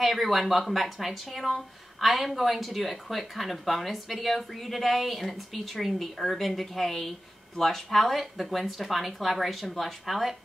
Hey everyone, welcome back to my channel. I am going to do a quick kind of bonus video for you today and it's featuring the Urban Decay blush palette, the Gwen Stefani collaboration blush palette.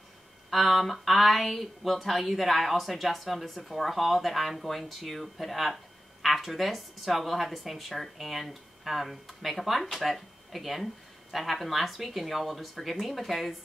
Um, I will tell you that I also just filmed a Sephora haul that I'm going to put up after this, so I will have the same shirt and um, makeup on, but again, that happened last week and y'all will just forgive me because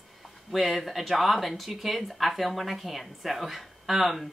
with a job and two kids, I film when I can, so... Um,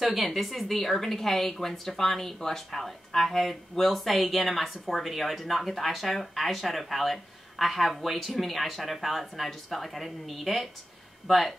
so again, this is the Urban Decay Gwen Stefani blush palette. I had will say again in my Sephora video, I did not get the eyeshadow eyeshadow palette. I have way too many eyeshadow palettes and I just felt like I didn't need it, but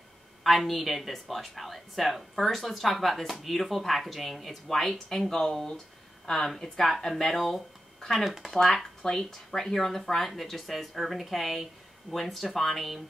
I needed this blush palette. So first let's talk about this beautiful packaging. It's white and gold. Um, it's got a metal kind of plaque plate right here on the front that just says Urban Decay Gwen Stefani.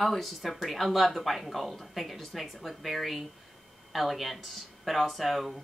Oh, it's just so pretty. I love the white and gold. I think it just makes it look very elegant, but also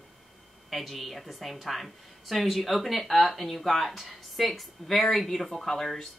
edgy at the same time. So as you open it up and you've got six very beautiful colors.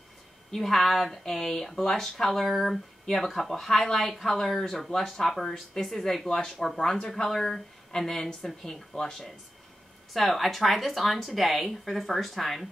You have a blush color, you have a couple highlight colors or blush toppers. This is a blush or bronzer color, and then some pink blushes. So I tried this on today for the first time.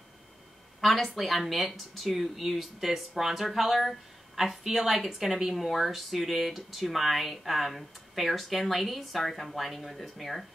Honestly, I meant to use this bronzer color. I feel like it's going to be more suited to my um, fair skin ladies. Sorry if I'm blinding you with this mirror.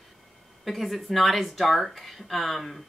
Because it's not as dark um,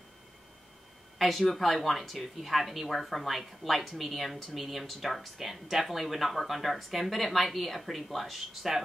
as you would probably want it to if you have anywhere from like light to medium to medium to dark skin. Definitely would not work on dark skin, but it might be a pretty blush. So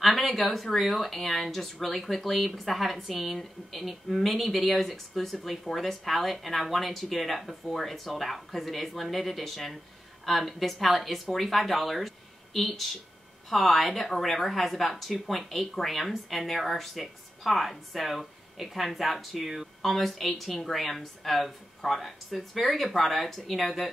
I'm going to go through and just really quickly, because I haven't seen any, many videos exclusively for this palette, and I wanted to get it up before it sold out, because it is limited edition. Um, this palette is $45. Each pod or whatever has about 2.8 grams and there are six pods. So it comes out to almost 18 grams of product. So it's very good product. You know, the,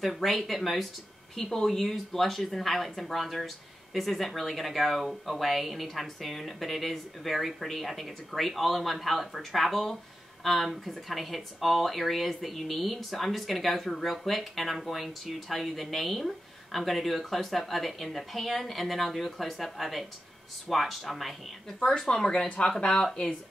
the rate that most people use blushes and highlights and bronzers, this isn't really going to go away anytime soon, but it is very pretty. I think it's a great all-in-one palette for travel because um, it kind of hits all areas that you need. So I'm just going to go through real quick and I'm going to tell you the name I'm going to do a close-up of it in the pan, and then I'll do a close-up of it swatched on my hand. The first one we're going to talk about is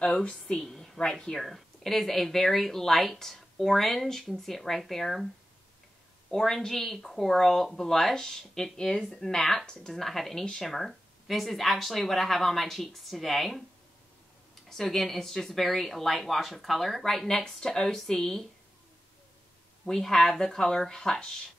OC right here. It is a very light orange. You can see it right there. Orangey coral blush. It is matte. It does not have any shimmer. This is actually what I have on my cheeks today. So again, it's just a very light wash of color. Right next to OC, we have the color Hush.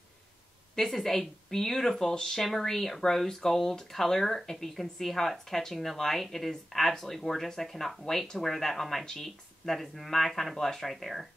This is a beautiful shimmery rose gold color. If you can see how it's catching the light, it is absolutely gorgeous. I cannot wait to wear that on my cheeks. That is my kind of blush right there.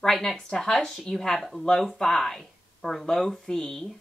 Right next to Hush, you have Lo-Fi or Lo-Fi.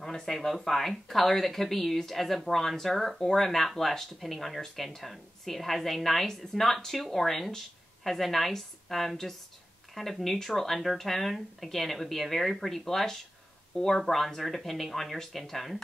I want to say Lo-Fi. Color that could be used as a bronzer or a matte blush depending on your skin tone. See, it has a nice, it's not too orange, has a nice, um, just kind of neutral undertone. Again, it would be a very pretty blush or bronzer depending on your skin tone.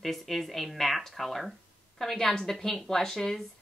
This is a matte color. Coming down to the pink blushes,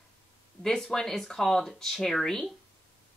this one is called Cherry.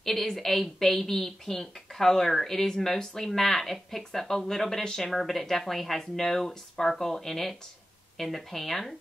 It is a baby pink color. It is mostly matte. It picks up a little bit of shimmer, but it definitely has no sparkle in it in the pan.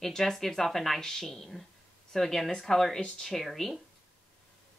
It just gives off a nice sheen. So again, this color is Cherry.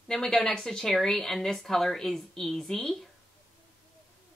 Then we go next to Cherry, and this color is Easy.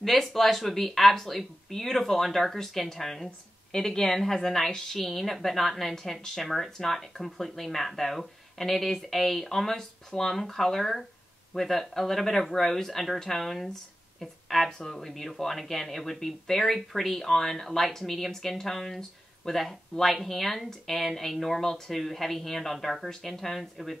This blush would be absolutely beautiful on darker skin tones. It again has a nice sheen, but not an intense shimmer. It's not completely matte though. And it is a almost plum color with a, a little bit of rose undertones. It's absolutely beautiful. And again, it would be very pretty on light to medium skin tones with a light hand and a normal to heavy hand on darker skin tones. It would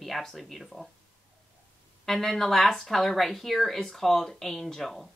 be absolutely beautiful. And then the last color right here is called Angel.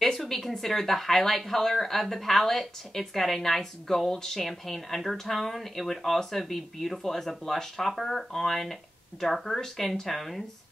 This would be considered the highlight color of the palette. It's got a nice gold champagne undertone. It would also be beautiful as a blush topper on darker skin tones,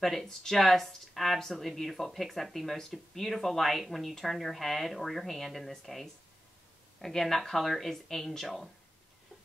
but it's just absolutely beautiful. It picks up the most beautiful light when you turn your head, or your hand in this case. Again, that color is Angel.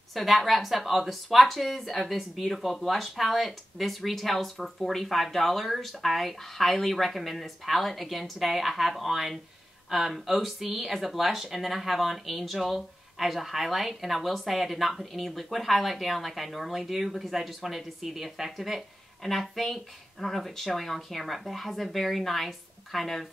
So that wraps up all the swatches of this beautiful blush palette. This retails for $45. I highly recommend this palette. Again, today I have on um, OC as a blush, and then I have on Angel as a highlight. And I will say I did not put any liquid highlight down like I normally do because I just wanted to see the effect of it. And I think, I don't know if it's showing on camera, but it has a very nice kind of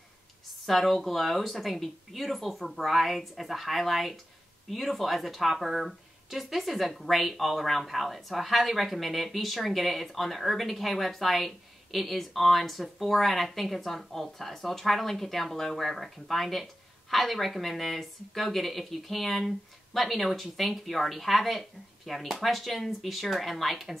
subtle glow. So I think it'd be beautiful for brides as a highlight, beautiful as a topper. Just this is a great all-around palette. So I highly recommend it. Be sure and get it. It's on the Urban Decay website. It is on Sephora and I think it's on Ulta. So I'll try to link it down below wherever I can find it. Highly recommend this. Go get it if you can. Let me know what you think if you already have it. If you have any questions, be sure and like and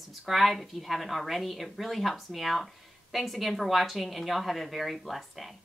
subscribe if you haven't already. It really helps me out. Thanks again for watching and y'all have a very blessed day.